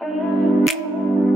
Thank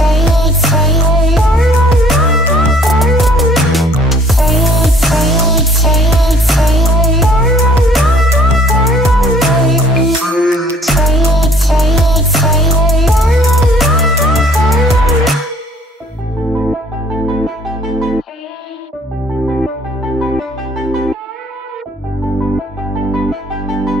Música